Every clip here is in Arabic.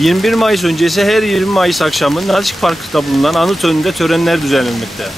21 Mayıs öncesi her 20 Mayıs akşamı Nalçık Parkı'da bulunan anıt önünde törenler düzenlenmekte.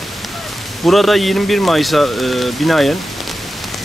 Burada 21 Mayıs'a e, binaen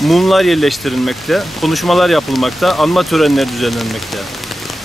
mumlar yerleştirilmekte, konuşmalar yapılmakta, anma törenleri düzenlenmekte.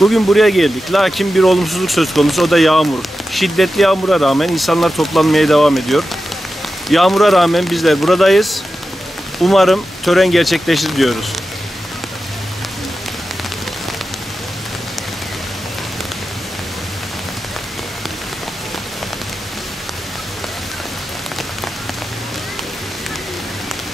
Bugün buraya geldik. Lakin bir olumsuzluk söz konusu o da yağmur. Şiddetli yağmura rağmen insanlar toplanmaya devam ediyor. Yağmura rağmen bizler buradayız. Umarım tören gerçekleşir diyoruz.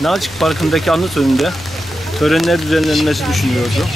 Nalçık Parkı'ndaki anıt önünde törenler düzenlenmesi düşünülüyordu.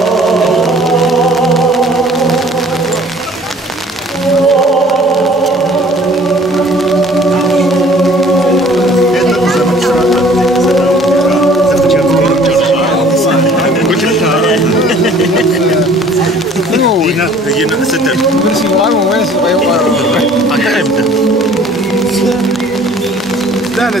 لا لا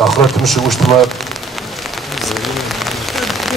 ახლა შემოშთმა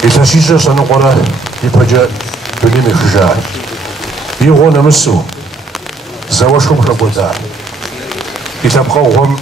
ისაშიშა სანოყარა იფაჯა ბილი მეხჟა იყო ნამსუ ზავაშო მხრაკოთა ითაფხა უღამ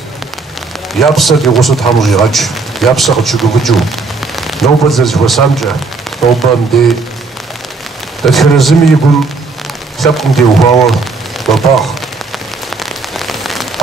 იაფსა გიგოსო თამუჟი გაჩ იაფსა ხუჩუგუჯუ ნობაძეს ვასამჯა ობანდი დაჩერეზიმი იბუნ საფუნდი უვავა ბაბახ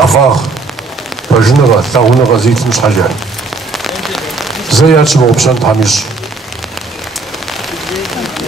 აფახ جنبا تاغونا غزيت مش حاجة زيات شبو بشان تحميش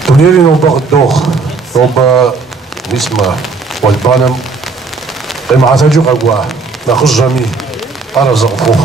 تونيري نوبا غدوخ نوبا نسمة والبانم إما عتاجو غاقوا ناخذ جامي أنا زغفوخ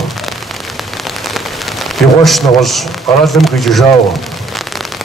يغوش نغوش قرات لم كيجاو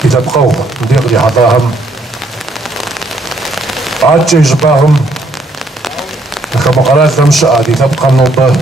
كيتبقاو ندير لي حضاهم عاد تيجباهم كما قرات لم شادي تبقى نوبا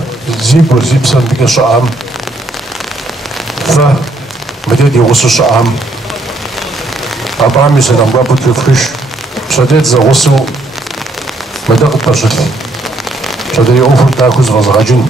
زيب وزيب سن بك شقهم ف بديت يغسل شقهم أبعامي سلام قابل تفرش شديت زغسل مدق برشتي شديت يغفر تاكوز غزغاجين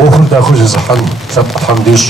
غفر تاكوز يزحن تبقى حمديش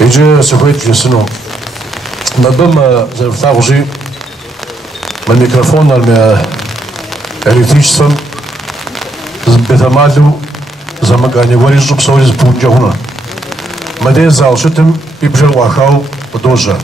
يجي سويت جسنو ندم زرفتاغجي من الميكروفون الم электричеством бетамалу замагане вариш чтоб соли спунджа хуна маде зал шитим и бжел вахау дожа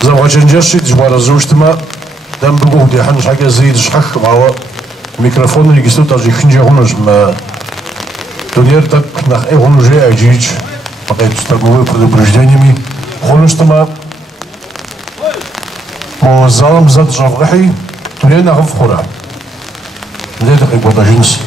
заваченджаши джвара зуштма дам бугу ди хан шаге зид шах мава микрофон регистру даже хинджа хуна жма Тунер так нах э он уже аджич пока с торговыми предупреждениями хонуштма по залам зад жавгахи تولينا غفخورا ليه دقيق وضع جنس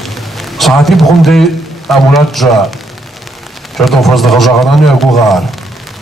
ساعتي بخم دي أمولات جا جاتو فاز دقا جاغنانو يقو غار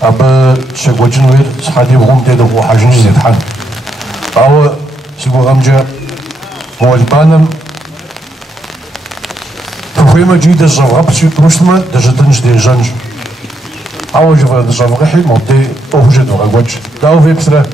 أبا شكو جنوير ساعتي بخم دي دقو حاجن جزيد حان أو سيقو غمجا هو البانم فخيمة جيدة الجفغة بسي تروشتما دجا تنج دي جنج أو جفغة الجفغة حي موتي أوجد وغا داو في بسرة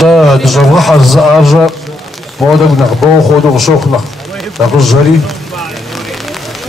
دا دجاوها الزارجة مودك نخبو خودو غشوخ نخ نخز جري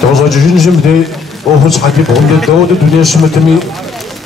توزا جيجين جم دي اوفز حدي بهم دي دو دي دنيا شمتمي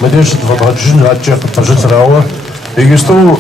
مديش تفضل جيجين هاتجيق تفجت راوة يجستو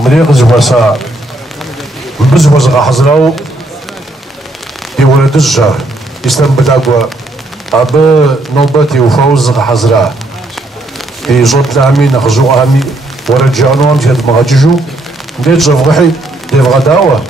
مديق زباسا بز وزغا حزراو دي ولد الجار يسلم بداقوا أب نوبتي وفوز حزرا دي جوت لامي نخزو عامي ورجعنا مش هاد مغاججو نديت جفغحي دي بغداوة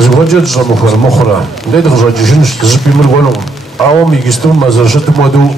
زوجت جمخور مخرى نديت غجاججنش تزبي من الولو أو ميجستو ما زرشت مودو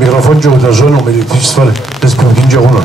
ميكروفون جو دا جونو ميدي تيسفر تسبب كنجا هنا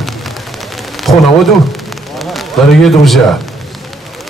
خونا ودو Дорогие друзья,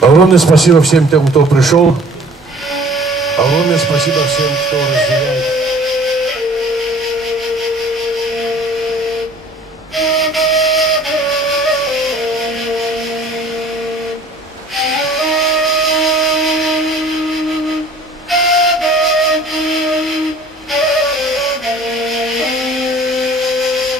огромное спасибо всем тем, кто пришел. Огромное спасибо всем, кто разделяет.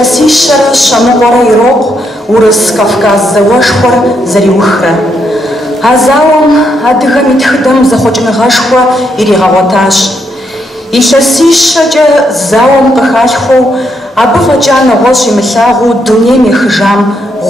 Илъэсищэрэ щэмыгъуэрэ ирокъу Урыс Кавказ зауэшхуэр зэриухрэ. А зауэм адыгэм и тхыдэм зэхъуэкӏыныгъэшхуэ иригъэгъуэтащ. Илъэсищэкӏэ зауэм къыхалъхуэу, абы фӏэкӏа нэгъуэщӏ имылъагъуу дунейм ехыжам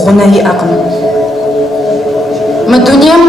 гъунэ иӏэкъым. Мы дунем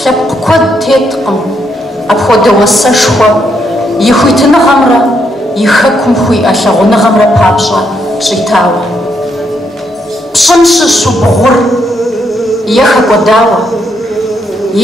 лъэпкъ куэд теткъым, апхуэдэ уэсэшхуэ и хуитыныгъэмрэ и хэкум хуиӏэ лъагъуныгъэмрэ папщӏэ щӏитауэ. Пщӏым щыщ убгъур е хэкӏуэдауэ,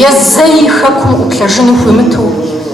е зэи и хэкум ӏуплъэжыну хуимыту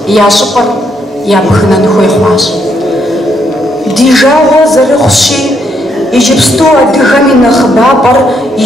я щӏыпӏэр ябгынэн хуей хъуащ. Ди жагъуэ зэрыхъущи, иджыпсту адыгэм и нэхъыбапӏэр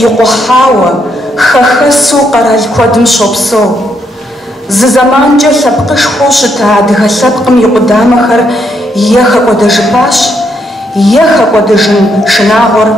икъухьауэ, хэхэсу къэрал куэдым щопсэу. Зы зэманкӏэ лъэпкъышхуэу щыта адыгэ лъэпкъым и къудамэхэр е е хэкӏуэдэжын шынагъуэр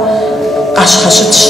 къащхьэщытщ.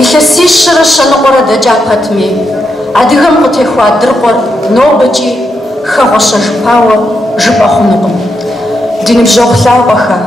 Илъэсищэрэ щэныкъуэрэ дэкӏа пэтми, адыгэм къытехуа дыркъуэр нобэкӏи хэгъуэщэ жыпауэ жыпӏэ хъунукъым. Ди ныбжьэгъу лъапӏэхэ,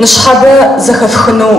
ныщхьэбэ зэхэфхыну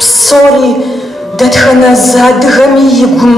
псори дэтхэнэ зы адыгэми и гум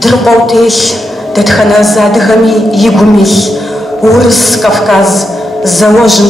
дыркъуэу телъ, дэтхэнэ зы Кавказ зауэжьым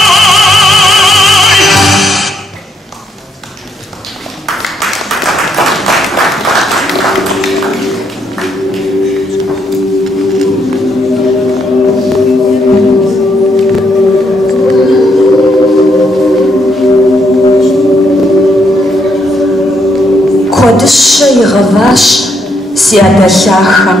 си адэ лъахэм.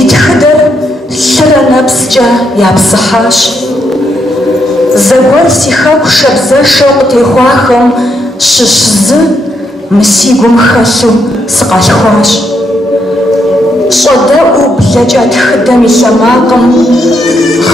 И тхыдэр лъырэ нэпскӀэ япсыхьащ. Зэгуэр си хэку шабзэшэу къытехуахэм щыщ зы мы си гум хэлъу сыкъалъхуащ. ЩӀэдэӀуу блэкӀа тхыдэм и лъэмакъым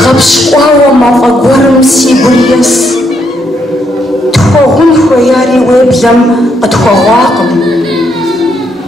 гъэпщкӀуауэ мафӀэ гуэрым си гур ес. Тхуэгъун хуеяри уеблэм къытхуэгъуакъым.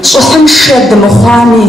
щӀыхьыншэ дымыхъуами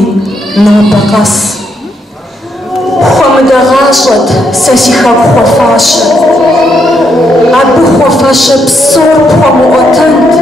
нобэ къэс. ХуэмыдэгъащӀэт сэ си хэку хуэфащэ. Абы хуэфащэ псор пхуэмыӀуэтэнт.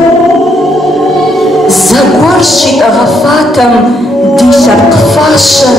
Зэгуэр щитӀэгъэфатэм ди лъэпкъ фащэр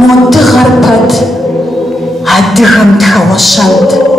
мо дыгъэр пэт адыгэм тхэуэщэнт.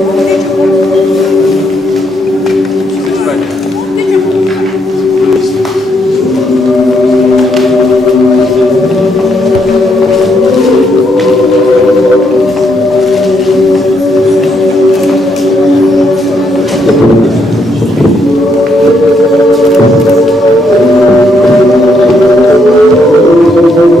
Thank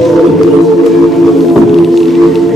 you.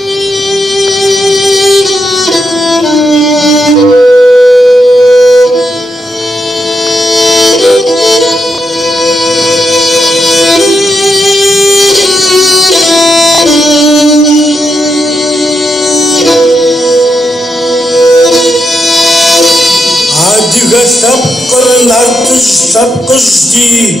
تبقر نرتج تبقجدي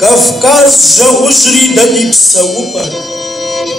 كفكاز جغجري ددي بسوبر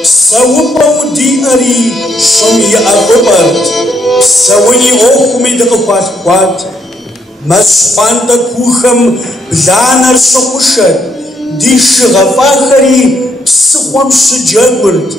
بسوبر ودي أري شمي أببر بسوني أوكمي دقوات قوات مسفان كوخم بلانر شقوشت دي شغفاخري بسخوم شجاورد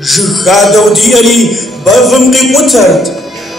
جخادو دي أري بفم قوترد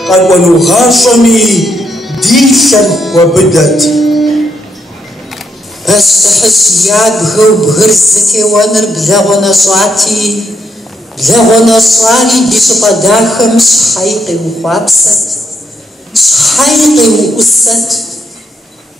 قد ونغاشمي дільцям вабидати. Асхас ягъэу бгыр зытеоныр блэгъонэщӏати, блэгъонэщӏари ди щӏыпӏэдахэм щхьэи къиухуапсэт, щхьэи къиуӏусэт,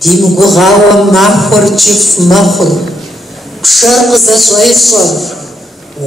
ди мыгугъауэ махуэр кӏыфӏ мэхъур, пшэр къызэщӏещӏэ,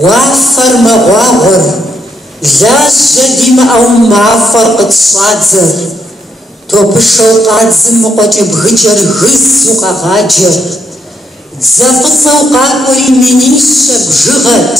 уафэр мэгъуагъуэр, лажьэ димыӏэу мафӏэр къытщӏадзэр. Топышэу къадзым мыкъуэкӀэ бгыкӀэр гызу къэгъаджэр. Дзэ фӀыцӀэу къакӀуэри минищэ бжыгъэт.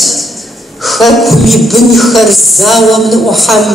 Хэкум и ұхам зауэм ныӀухьэм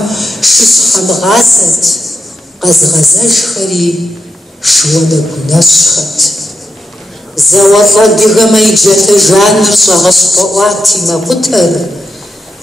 шыщхьэмыгъасэт, къэзгъэзэжхэри шуэнэ гунэщхъэт. ЗэуэлӀэ адыгэмэ и джэлъэжаныр щӀэгъэщхъуэӀуати мэкъутэр,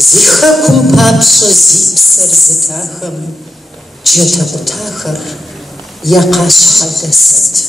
зи хэкум папщӀэ зи. جتغتاخر يقاش حدثت